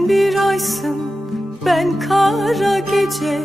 Sen bir aysın ben kara gece.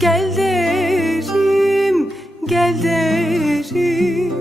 Gel derim gel derim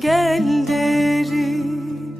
gel derim.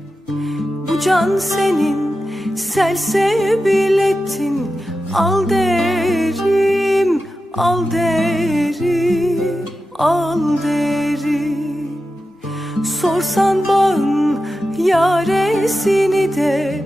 Bu can senin selsebil ettin Al derim al derim al derim. Sorsan bağın yaresini de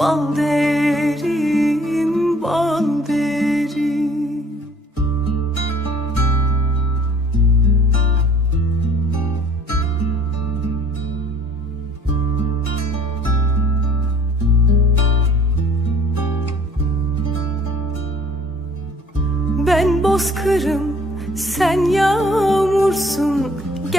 Bal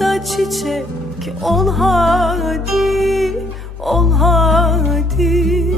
da çiçek Ol hadi, ol hadi,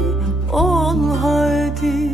ol hadi.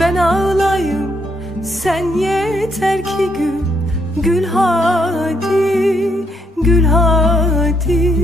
Ben ağlayım sen yeter ki gül Gül hadi gül hadi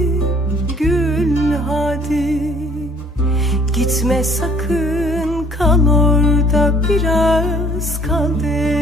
gül hadi. Gitme sakın kal orada biraz kal derim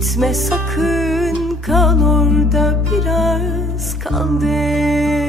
Gitme sakın kal orada biraz kal derim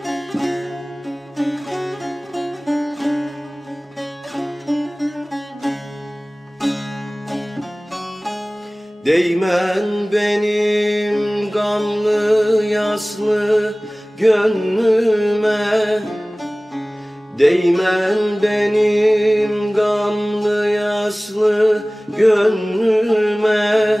gönlüme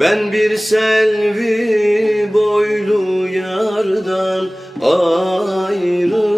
Ben bir selvi boylu yardan ayrıldım,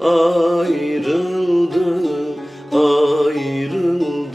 ayrıldım, ayrıldım.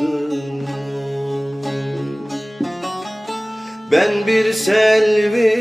Ben bir selvi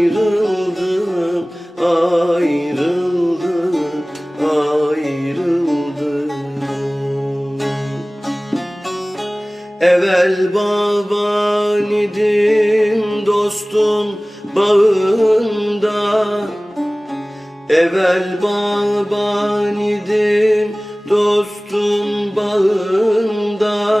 Evvel baban idim dostum bağında.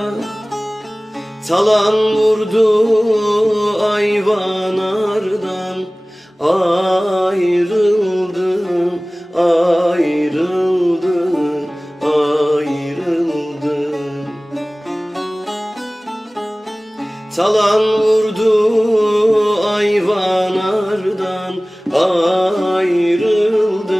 Talan vurdu ayvanardan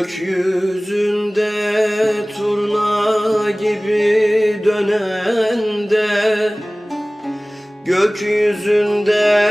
Gökyüzünde turna gibi dönen de Gökyüzünde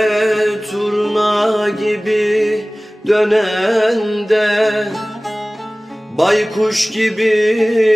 turna gibi dönen de Baykuş gibi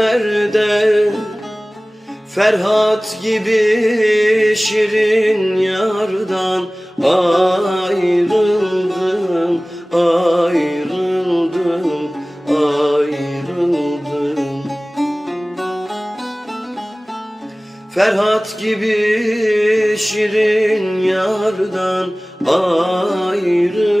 Ferhat gibi şirin yardan ayrıldım,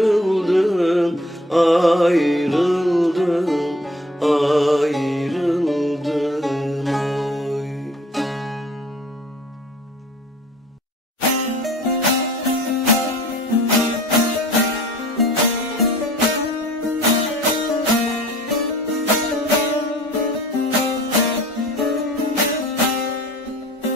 ayrıldım.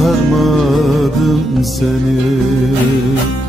sarmadım seni.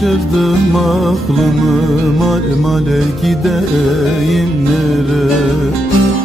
şaşırdım aklımı Male male gideyim nere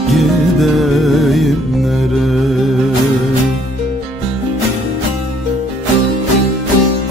Gideyim nere.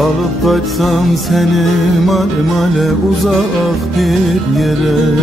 Alıp kaçsam seni male male uzak bir yere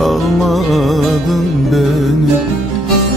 Almadın beni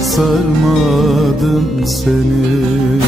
sarmadın seni.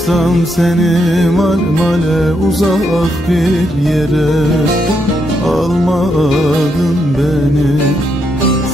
Bıraksam seni malmale uzak bir yere. Almadın beni,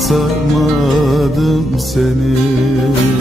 sarmadın seni.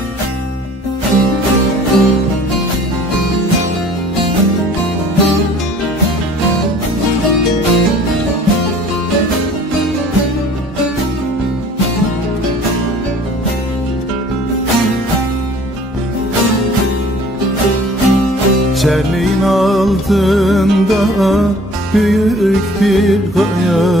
Altında büyük bir kaya.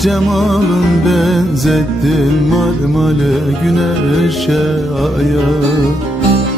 Cemalın benzettim marmale güneşe aya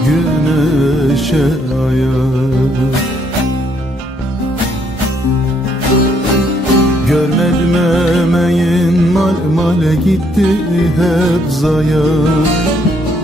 Güneşe aya. Görmedim emeğin marmale gitti hep zaya.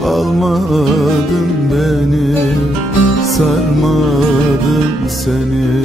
Almadın beni sarmadın seni.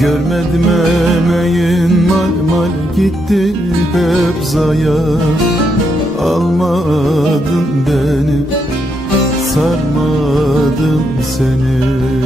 Görmedim emeğin mal mal gitti hep zaya. Almadın beni sarmadım seni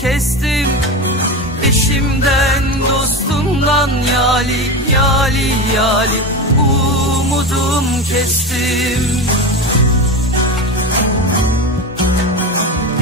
kestim Eşimden dostumdan yali yali yali Umudum kestim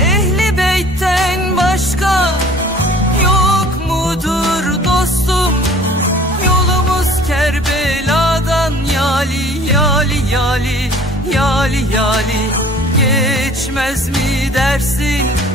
Ehli beytten başka yok mudur dostum? Yolumuz Kerbela'dan yali yali yali yali yali geçmez mi dersin?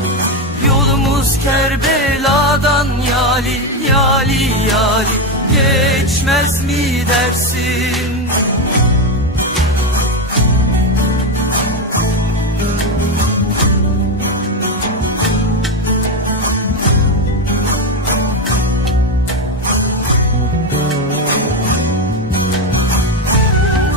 Yolumuz Kerbela'dan yali yali yali geçmez mi dersin?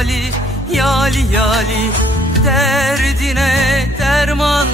Yali yali yali. Derdine derman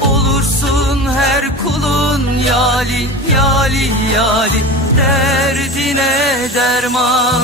Olursun her kulun yali yali yali. Derdine derman.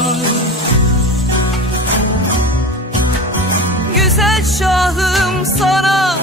Güzel şahım sana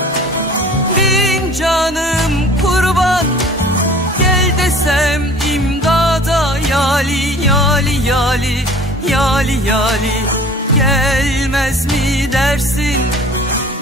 bin canım kurban. Gel desem imdada yali yali yali yali yali Gelmez mi dersin?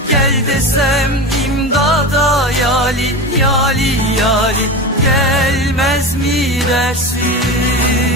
Gel desem imdada yali yali yali. Gelmez mi dersin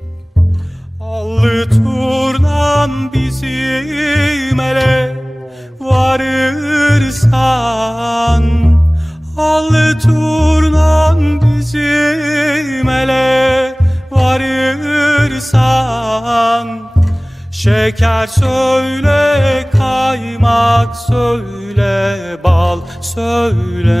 Şeker söyle, kaymak söyle, bal söyle.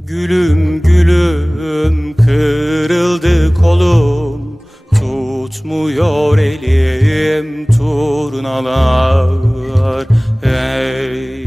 Gülüm gülüm kırıldı kolum. Tutmuyor elim turnalar. Hey.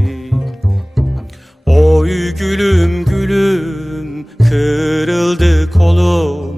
Oy gülüm gülüm kırıldı kolum.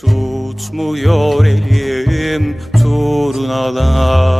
Tutmuyor turnalar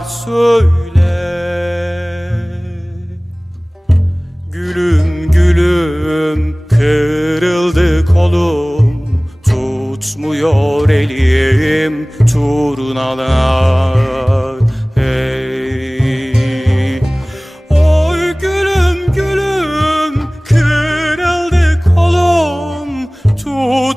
yar söyle. Gülüm gülüm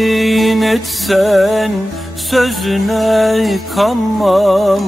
yemin etsen sözüne kanmam,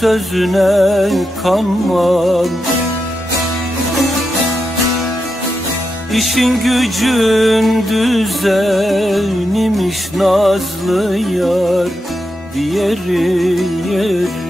sözüne kanmam. İşin gücün düzenimiş nazlı yar diğeri yeri.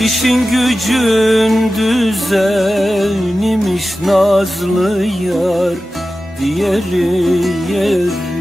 İşin gücün düzenimiş nazlı yar diğeri yeri.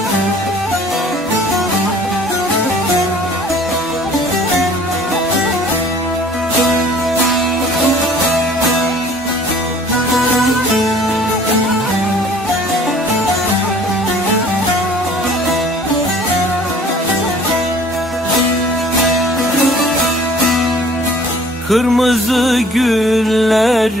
Kırmızı güllerin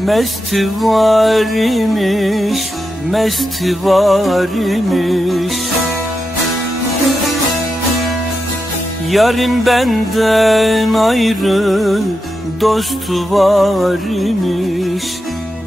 mestivar imiş, mestivar imiş. Yarim benden ayrı dostu var imiş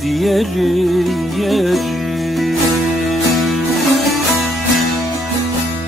diğeri yeri.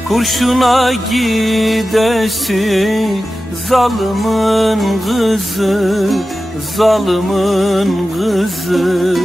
Kurşuna gidesi zalımın kızı, zalımın kızı.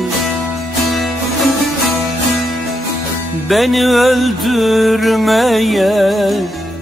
Beni öldürmeye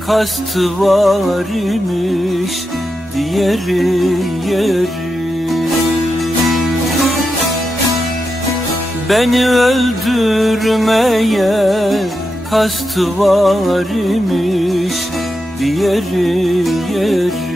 kastı var imiş Diğeri yeri Beni öldürmeye kastı var imiş Diğeri yeri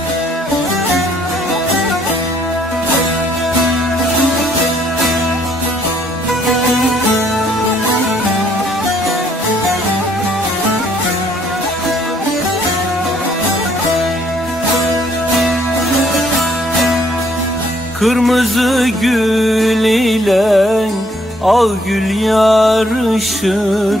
gül yarışır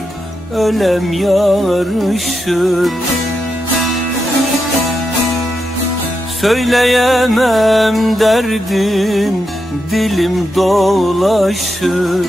Ölem yarışır. Söyleyemem derdim Dilim dolaşır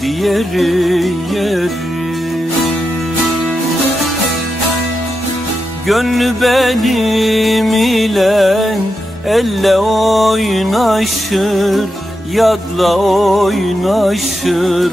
Diğeri yeri Gönlü benim ile Elle oynaşır, yadla oynaşır.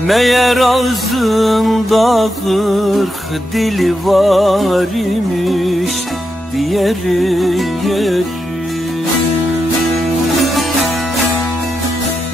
Meğer ağzında kırk dili var imiş Diğeri yeri.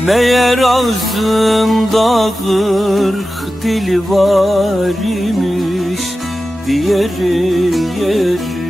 Meğer ağzında kırk dili var imiş Diğeri yeri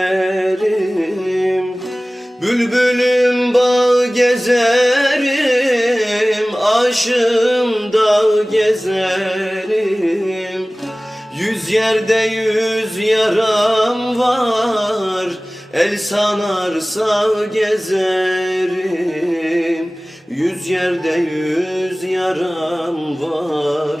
Yüz yerde yüz yaram var.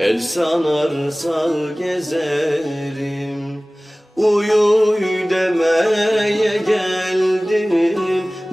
El sanarsa gezerim. Uyuy demeye geldim.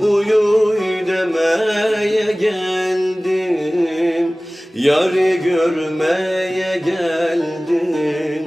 Uyuy demeye geldim. Yarı görmeye geldim.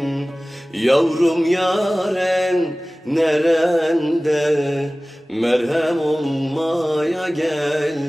Yavrum yaren nerende? Merhem olmaya geldim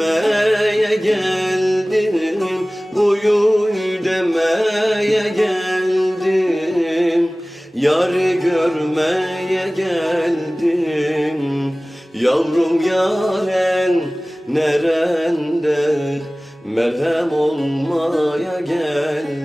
demeye geldim Uyuy demeye geldim. Yarı görmeye geldim Yavrum yaren nerende Merhem olmaya geldim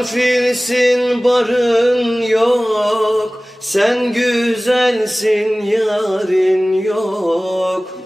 Karanfilsin barın yok. Sen güzelsin yarın yok.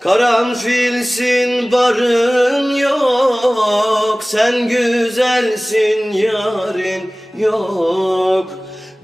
Karanfilsin barın yok. Sen güzelsin yarın yok.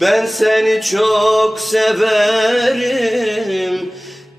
Ben seni çok severim.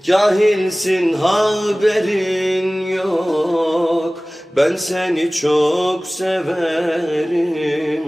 Cahilsin haberin yok Ben seni çok severim.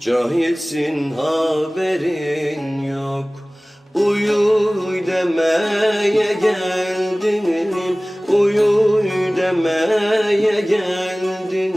Cahilsin haberin yok. Uyuy demeye geldim. Uyuy demeye geldim.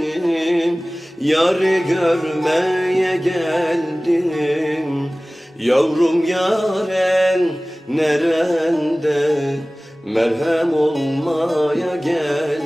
Yarı görmeye geldim. Yavrum yaren nerende? Merhem olmaya geldin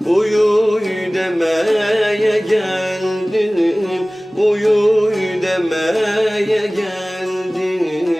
Uyuy demeye geldim Uyuy demeye geldim.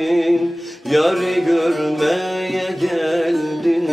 Yarı görmeye geldim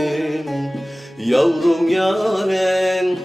Yavrum yaren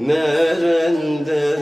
nerende?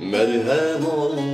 Merhem olmaya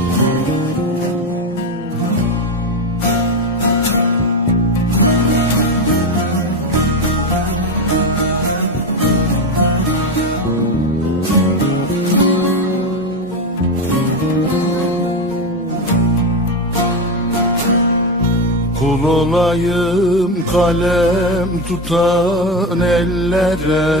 olayım kalem tutan ellere.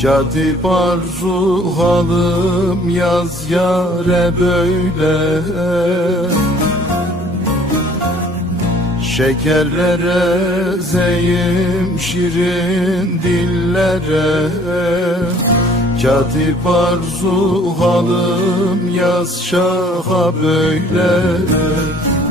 Cadip arzu halım yaz yare böyle. Şekerlere zeyim şirin dillere Katip arzu halım yaz şaha böyle.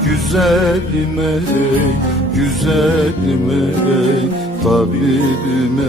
Güzelim ey, güzelim ey, tabibim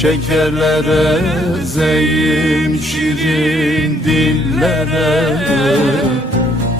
Şekerlere zeyim şirin dillere.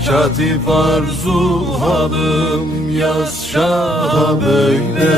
Katip arzu halım yaz şaha böyle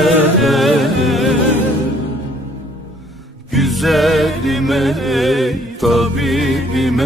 Güzelim ey, tabibim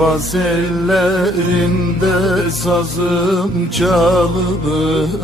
Sivas ellerinde sazım çalınır.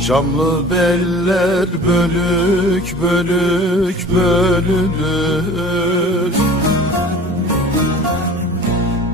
Şamlı beller bölük bölük bölünür.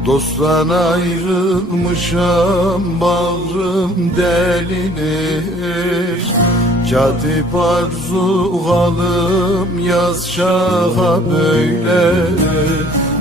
Dosttan ayrılmışam bağrım delinir Katip arzu halım yaz şaha böyle.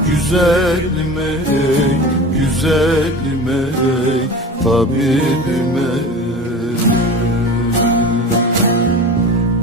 Güzelim ey, güzelim ey, tabibim ey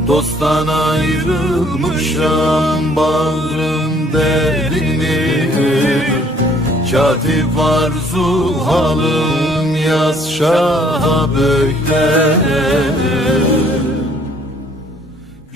Dosttan ayrılmışam bağrım derinir Katip arzu halım yaz şaha böyle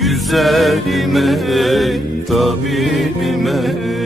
Güzelim ey, tabibim ey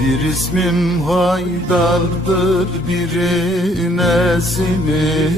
Bir ismim Haydar'dır biri nesimi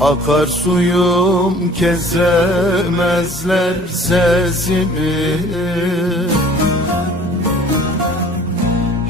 Akar suyum kesemezler sesimi.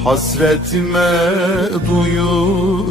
Hasretime duyurayım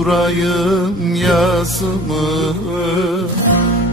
yasımı.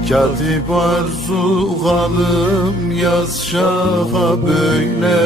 Katip arzu halım yaz şaha böyle.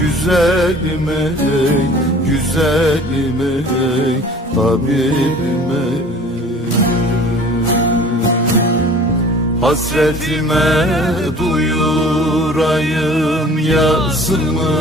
Güzelim ey, güzelim ey, tabibim ey Hasretime duyurayım yazımı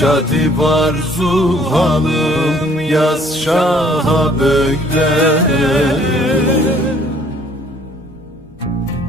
Katip arzu halım yaz şaha bökle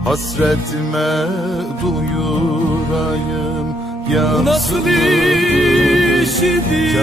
Hasretime duyurayım yazımı Bu nasıl iş idi?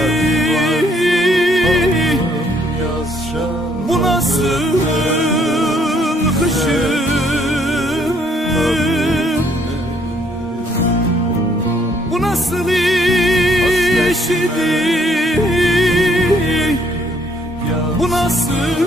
Bu nasıl bu nasıl iş Bu nasıl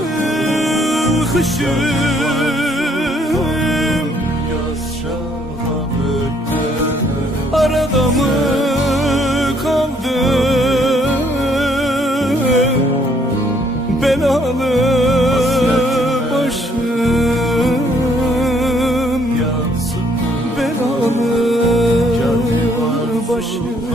kışım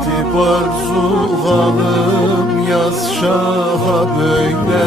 Gidip arzu halım yaz şaha böyle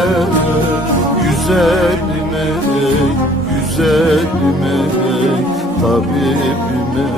Güzelime ey, güzelime ey, tabibime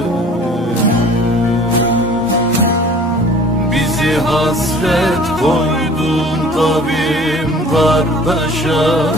Bizi hasret koydun tabim kardeşa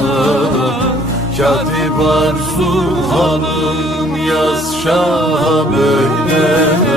Katip arzu halım yaz şaha böyle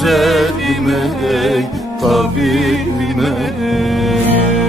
güzelime ey tabibime ey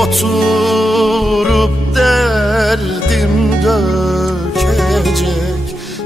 Oturup derdim dökecek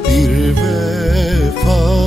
bir vefa.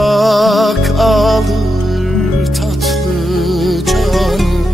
Toprak alır tatlı canı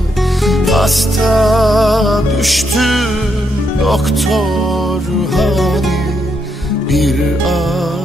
Hasta düştüm doktor hani. Bir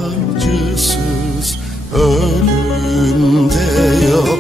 acısız ölümde yok.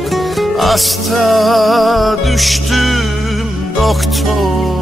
Hasta düştüm doktor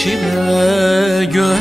Bak içime gör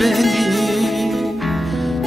beni.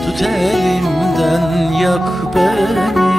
Tut elimden yak beni.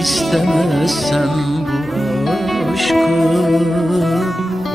İstemezsem bu aşkı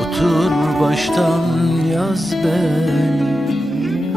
Otur baştan yaz beni.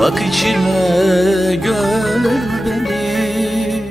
Bak içime gör beni.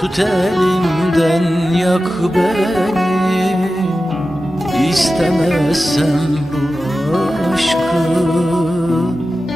Tut elimden yak beni. İstemezsem aşkı.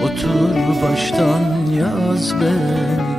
Otur baştan yaz beni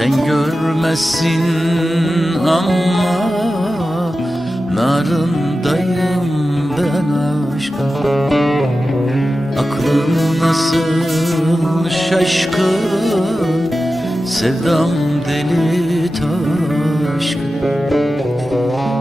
Sen görmezsin ama Narındayım ben aşk Aklım nasıl şaşkın Sevdam deli taşkın.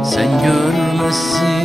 Sen görmezsin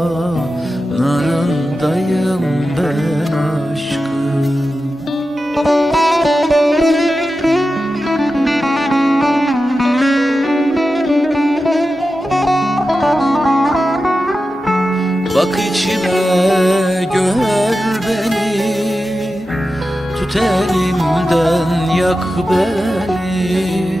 beni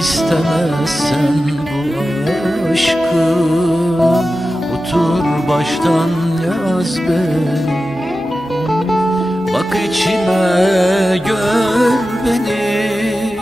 İstemezsen bu aşkı Otur baştan yaz beni. Bak içime gör beni.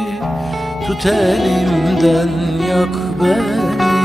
Tut elimden yak beni.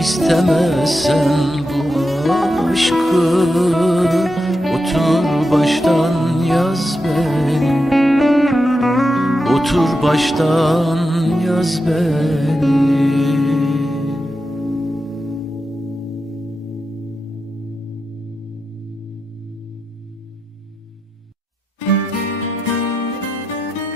İstemezsen bu aşkı Otur baştan Otur baştan yaz beni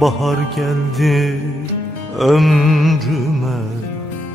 Bahar geldi ömrüme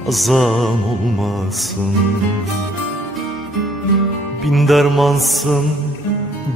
Azan olmasın. Bin dermansın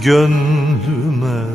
gönlüme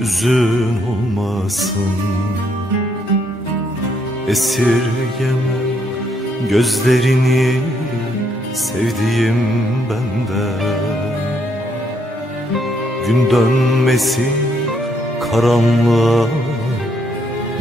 Üzün olmasın. Esirgeme gözlerini Sevdiğim bende Gün dönmesin karanlığa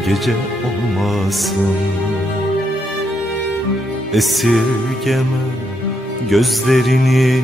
gece olmasın. Esirgeme gözlerini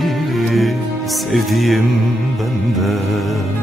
sevdiğim benden.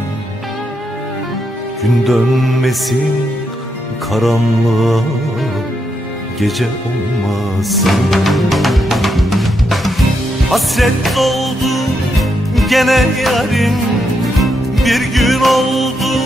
Gün dönmesin karanlığa gece olmasın. Hasret doldu gene yarim Bir gün oldu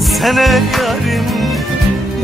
sene yarim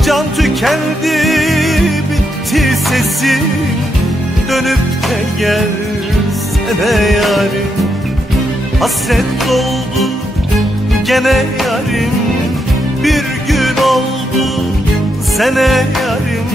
Can tükendi bitti sesim Dönüp de gel sene yarim. Hasret doldu gene yarim. Bir gün oldu sene yarim.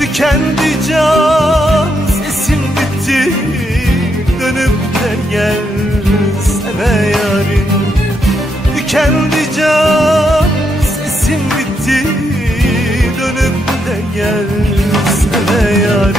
Tükendi can de gel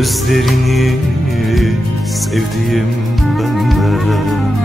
gözlerini Sevdiğim benden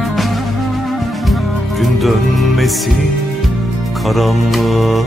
Gün dönmesin karanlığa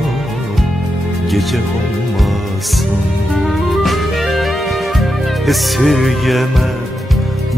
gece olmasın. Esirgeme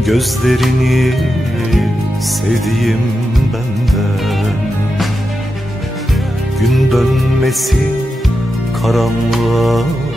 gözlerini sevdiğim benden Gün dönmesin karanlığa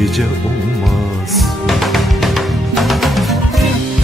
gece olmasın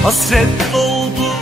Hasret doldu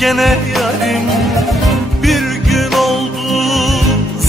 gene yarim. Bir gün oldu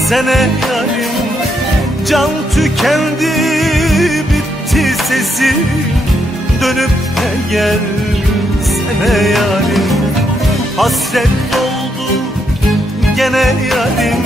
sene yarim. Can tükendi bitti sesim. Dönüp de gelsene yarim. Hasret oldu gene yarim.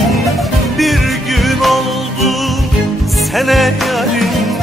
Bir gün oldu sene yarim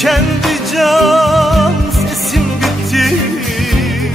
Tükendi can sesim bitti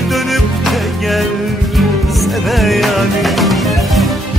Dönüp de gelsene yarim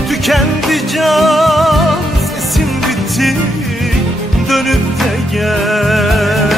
Tükendi can sesim bitti Dönüp de gel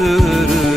ötürü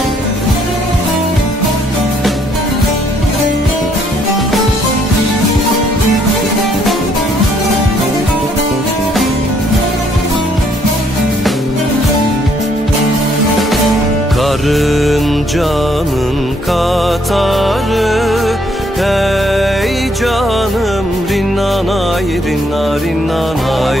rinnanay rinna rinnanay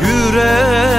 Yüreğinde